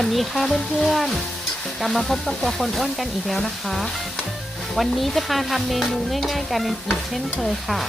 วัสดีค่ะเพื่อนๆ กลับมาพบกับตัวคนอ้วนกันอีกแล้วนะคะ วันนี้จะพาทำเมนูง่าย ๆ กันอีกเช่นเคยค่ะ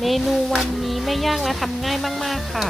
เมนูวันนี้ไม่ยากและทำง่ายมากๆค่ะ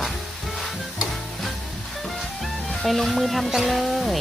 ไปลงมือทำกันเลย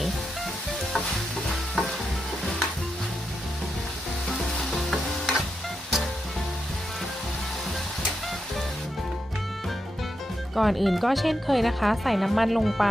ก่อนอื่นก็เช่นเคยนะคะ ใส่น้ำมันลงไป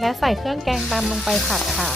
และใส่เครื่องแกงตามลงไปผัดค่ะ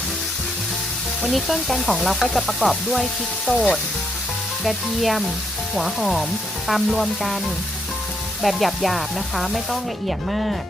วันนี้เครื่องแกงของเราก็จะประกอบด้วยพริกสดกระเทียม หัวหอมตำรวมกัน แบบหยาบๆนะคะ ไม่ต้องละเอียดมาก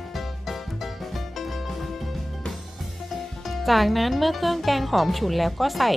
จากนั้นเมื่อเครื่องแกงหอมฉุนแล้วก็ใส่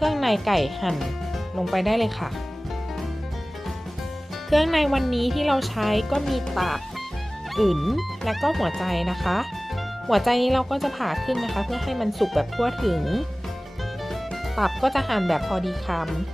เครื่องในไก่หั่นลงไปได้เลยค่ะ เครื่องในวันนี้ที่เราใช้ก็มีตับอึ๋นและก็หัวใจนะคะ หัวใจนี้เราก็จะผ่าครึ่งนะคะ เพื่อให้มันสุกแบบทั่วถึง ตับก็จะหั่นแบบพอดีค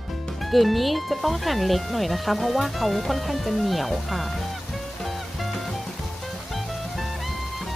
ำกึ่นนี้จะต้องหั่นเล็กหน่อยนะคะ เพราะว่าเขาค่อนข้างจะเหนียวค่ะ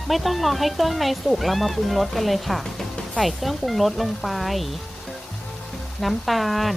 ไม่ต้องรอให้เครื่องในสุกเรามาปรุงรสกันเลยค่ะ ใส่เครื่องปรุงรสลงไป น้ำตาล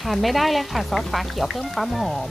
ขาดไม่ได้เลยค่ะ ซอสฝาเขียวเพิ่มความหอม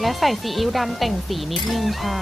และใส่ซีอิ๊วดำแต่งสีนิดนึงค่ะ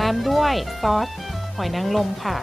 ตามด้วยซอสหอยนางรมค่ะ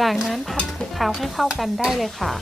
จากนั้นผัดคลุกเคล้าให้เข้ากันได้เลยค่ะ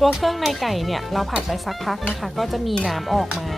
ตัวเครื่องในไก่เนี่ยเราผัดไปสักพักนะคะ ก็จะมีน้ำออกมา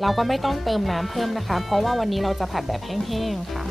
เราก็ไม่ต้องเติมน้ำเพิ่มนะคะ เพราะว่าวันนี้เราจะผัดแบบแห้งๆค่ะ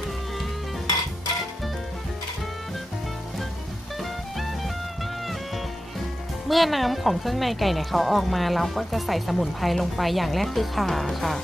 เมื่อน้ำของเครื่องในไก่เนี่ยเขาออกมา เราก็จะใส่สมุนไพรลงไปอย่างแรกคือข่าค่ะ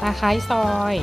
ตะไคร้ซอย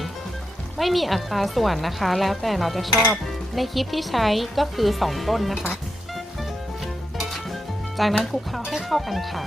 ไม่มีอัตราส่วนนะคะ แล้วแต่เราจะชอบในคลิปที่ใช้ก็คือ 2 ต้นนะคะ จากนั้นคลุกเคล้าให้เข้ากันค่ะ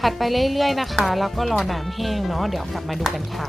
ผัดไปเรื่อยๆนะคะ แล้วก็รอน้ำแห้งเนาะเดี๋ยวกลับมาดูกันค่ะ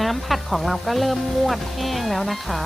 น้ำผัดของเราก็เริ่มงวดแห้งแล้วนะคะ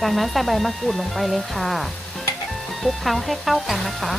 จากนั้นใส่ใบมะกรูดลงไปเลยค่ะคลุกเคล้าให้เข้ากันนะคะ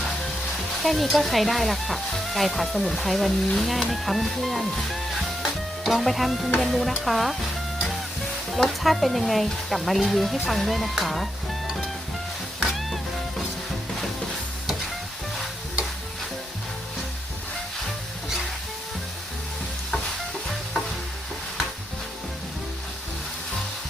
แค่นี้ก็ใช้ได้ละค่ะ ไก่ผัดสมุนไพรวันนี้ง่ายไหมคะเพื่อนๆ ลองไปทำกินกันดูนะคะ รสชาติเป็นยังไงกลับมารีวิวให้ฟังด้วยนะคะ